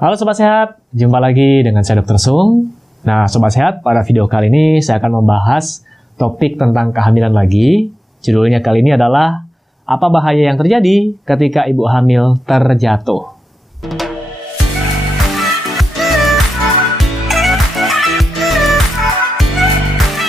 Halo Sobat Sehat, jumpa lagi dengan saya Dr. Sung. Nah Sobat Sehat, pada video kali ini saya akan membahas topik tentang kehamilan lagi. Judulnya kali ini adalah apa bahaya yang terjadi ketika ibu hamil terjatuh.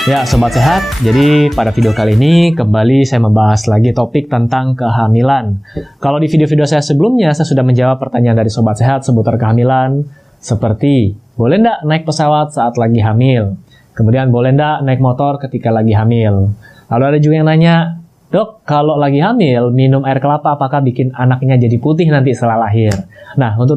Ya, Sobat Sehat, jadi pada video kali ini kembali saya membahas lagi topik tentang kehamilan. Kalau di video-video saya sebelumnya, saya sudah menjawab pertanyaan dari Sobat Sehat seputar kehamilan, seperti, boleh ndak naik pesawat saat lagi hamil? Kemudian, boleh ndak naik motor ketika lagi hamil? Lalu ada juga yang nanya, Dok, kalau lagi hamil, minum air kelapa apakah bikin anaknya jadi putih nanti setelah lahir? Nah, untuk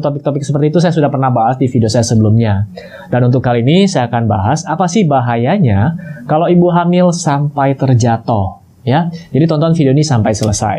topik-topik seperti itu saya sudah pernah bahas di video saya sebelumnya. Dan untuk kali ini saya akan bahas apa sih bahayanya kalau ibu hamil sampai terjatuh. Ya, jadi tonton video ini sampai selesai.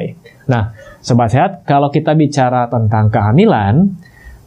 Nah, sobat sehat, kalau kita bicara tentang kehamilan,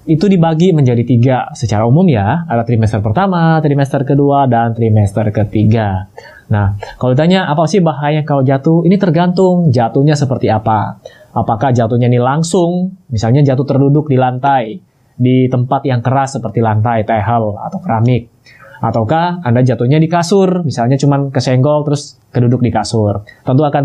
itu dibagi menjadi tiga secara umum ya. Ada trimester pertama, trimester kedua, dan trimester ketiga. Nah, kalau ditanya apa sih bahaya kalau jatuh? Ini tergantung jatuhnya seperti apa. Apakah jatuhnya ini langsung, misalnya jatuh terduduk di lantai, di tempat yang keras seperti lantai, tehel, atau keramik. Ataukah Anda jatuhnya di kasur, misalnya cuma kesenggol terus keduduk di kasur. Tentu akan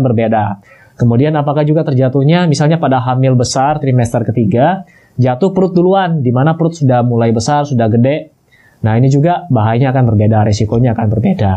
berbeda. Kemudian apakah juga terjatuhnya misalnya pada hamil besar trimester ketiga, jatuh perut duluan, di mana perut sudah mulai besar, sudah gede, Nah, ini juga bahayanya akan berbeda, resikonya akan berbeda.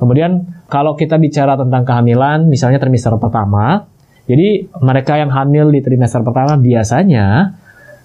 Kemudian, kalau kita bicara tentang kehamilan, misalnya trimester pertama, jadi mereka yang hamil di trimester pertama biasanya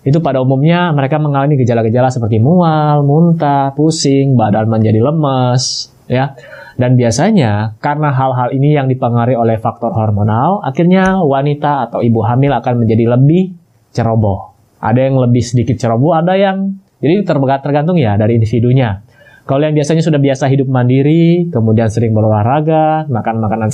itu pada umumnya mereka mengalami gejala-gejala seperti mual, muntah, pusing, badan menjadi lemes, ya. Dan biasanya karena hal-hal ini yang dipengaruhi oleh faktor hormonal, akhirnya wanita atau ibu hamil akan menjadi lebih ceroboh. Ada yang lebih sedikit ceroboh, ada yang jadi tergantung ya dari individunya. Kalau yang biasanya sudah biasa hidup mandiri, kemudian sering berolahraga, makan makanan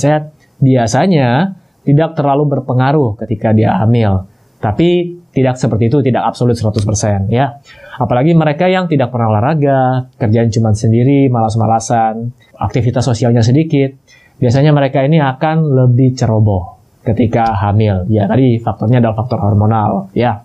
sehat, biasanya tidak terlalu berpengaruh ketika dia hamil. Tapi tidak seperti itu, tidak absolut 100% ya. Apalagi mereka yang tidak pernah olahraga, kerjaan cuma sendiri, malas-malasan, aktivitas sosialnya sedikit, biasanya mereka ini akan lebih ceroboh ketika hamil. Ya, tadi faktornya adalah faktor hormonal ya.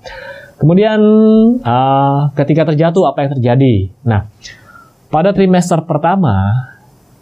Kemudian uh, ketika terjatuh apa yang terjadi? Nah, pada trimester pertama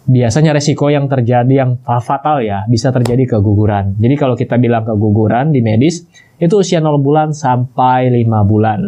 biasanya resiko yang terjadi yang fatal ya bisa terjadi keguguran. Jadi kalau kita bilang keguguran di medis itu usia 0 bulan sampai 5 bulan.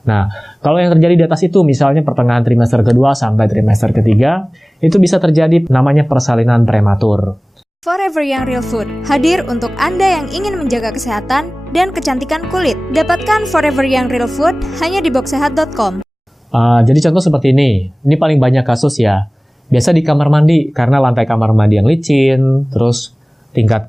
Nah, kalau yang terjadi di atas itu misalnya pertengahan trimester kedua sampai trimester ketiga itu bisa terjadi namanya persalinan prematur. Forever Young Real Food hadir untuk Anda yang ingin menjaga kesehatan dan kecantikan kulit. Dapatkan Forever Young Real Food hanya di boxsehat.com. Uh, jadi contoh seperti ini, ini paling banyak kasus ya. Biasa di kamar mandi karena lantai kamar mandi yang licin, terus tingkat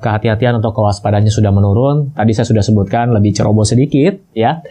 kehati-hatian atau kewaspadaannya sudah menurun. Tadi saya sudah sebutkan lebih ceroboh sedikit ya.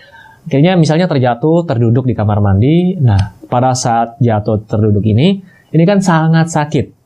Akhirnya misalnya terjatuh, terduduk di kamar mandi. Nah, pada saat jatuh terduduk ini, ini kan sangat sakit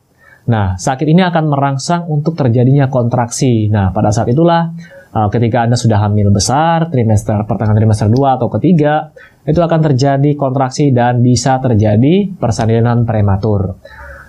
Nah, sakit ini akan merangsang untuk terjadinya kontraksi. Nah, pada saat itulah uh, ketika Anda sudah hamil besar, trimester pertengahan trimester 2 atau ketiga, itu akan terjadi kontraksi dan bisa terjadi persalinan prematur.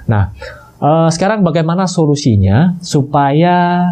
Nah, uh, sekarang bagaimana solusinya supaya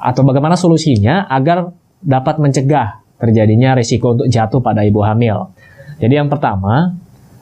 atau bagaimana solusinya agar dapat mencegah terjadinya risiko untuk jatuh pada ibu hamil. Jadi yang pertama,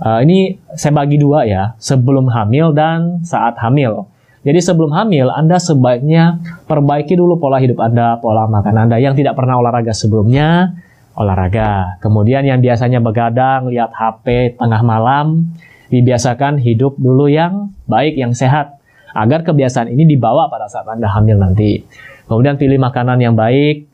uh, ini saya bagi dua ya, sebelum hamil dan saat hamil. Jadi sebelum hamil, Anda sebaiknya perbaiki dulu pola hidup Anda, pola makan Anda. Yang tidak pernah olahraga sebelumnya, olahraga. Kemudian yang biasanya begadang, lihat HP tengah malam, dibiasakan hidup dulu yang baik, yang sehat. Agar kebiasaan ini dibawa pada saat Anda hamil nanti. Kemudian pilih makanan yang baik,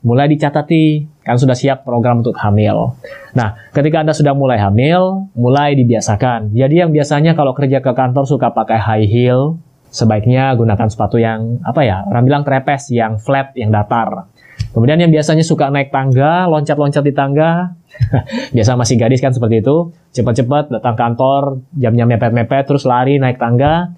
mulai dicatati, kan sudah siap program untuk hamil. Nah, ketika Anda sudah mulai hamil, mulai dibiasakan. Jadi yang biasanya kalau kerja ke kantor suka pakai high heel, sebaiknya gunakan sepatu yang apa ya orang bilang trepes yang flat yang datar. Kemudian yang biasanya suka naik tangga loncat-loncat di tangga biasa masih gadis kan seperti itu cepat-cepat datang kantor jamnya mepet-mepet terus lari naik tangga.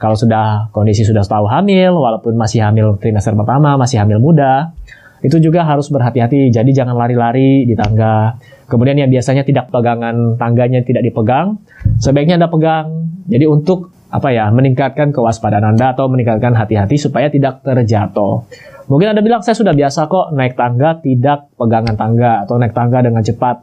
Kalau sudah kondisi sudah tahu hamil walaupun masih hamil trimester pertama masih hamil muda itu juga harus berhati-hati. Jadi jangan lari-lari di tangga. Kemudian yang biasanya tidak pegangan tangganya tidak dipegang sebaiknya anda pegang. Jadi untuk apa ya meningkatkan kewaspadaan Anda atau meningkatkan hati-hati supaya tidak terjatuh. Mungkin Anda bilang saya sudah biasa kok naik tangga tidak pegangan tangga atau naik tangga dengan cepat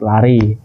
lari.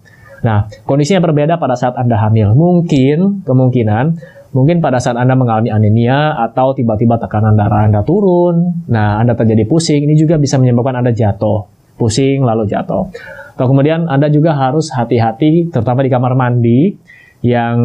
Nah, kondisinya berbeda pada saat Anda hamil. Mungkin, kemungkinan, mungkin pada saat Anda mengalami anemia atau tiba-tiba tekanan darah Anda turun, nah Anda terjadi pusing, ini juga bisa menyebabkan Anda jatuh. Pusing lalu jatuh. Atau kemudian Anda juga harus hati-hati, terutama di kamar mandi, yang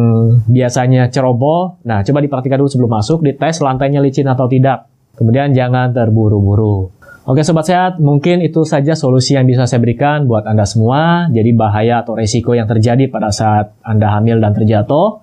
biasanya ceroboh. Nah, coba diperhatikan dulu sebelum masuk, dites lantainya licin atau tidak. Kemudian jangan terburu-buru. Oke Sobat Sehat, mungkin itu saja solusi yang bisa saya berikan buat Anda semua. Jadi bahaya atau resiko yang terjadi pada saat Anda hamil dan terjatuh.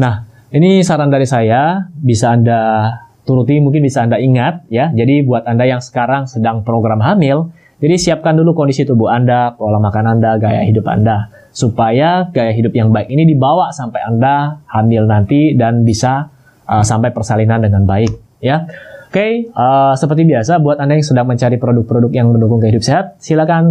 Nah, ini saran dari saya, bisa Anda turuti, mungkin bisa Anda ingat ya. Jadi buat Anda yang sekarang sedang program hamil, jadi siapkan dulu kondisi tubuh Anda, pola makan Anda, gaya hidup Anda. Supaya gaya hidup yang baik ini dibawa sampai Anda hamil nanti dan bisa uh, sampai persalinan dengan baik ya. Oke, okay, uh, seperti biasa buat Anda yang sedang mencari produk-produk yang mendukung kehidupan sehat, silakan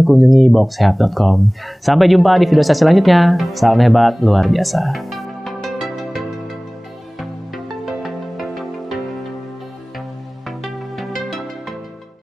kunjungi boxsehat.com. Sampai jumpa di video saya selanjutnya. Salam hebat luar biasa.